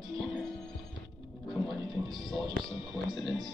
together. Come on, you think this is all just some coincidence?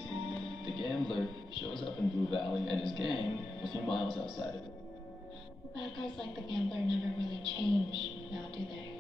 The gambler shows up in Blue Valley and his gang a few miles outside of it. Bad guys like the gambler never really change now, do they?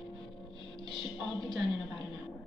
This should all be done in about an hour.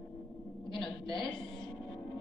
You know, this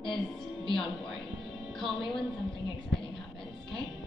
is beyond boring. Call me when something exciting happens, okay?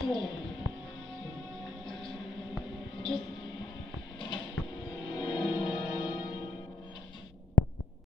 Cindy,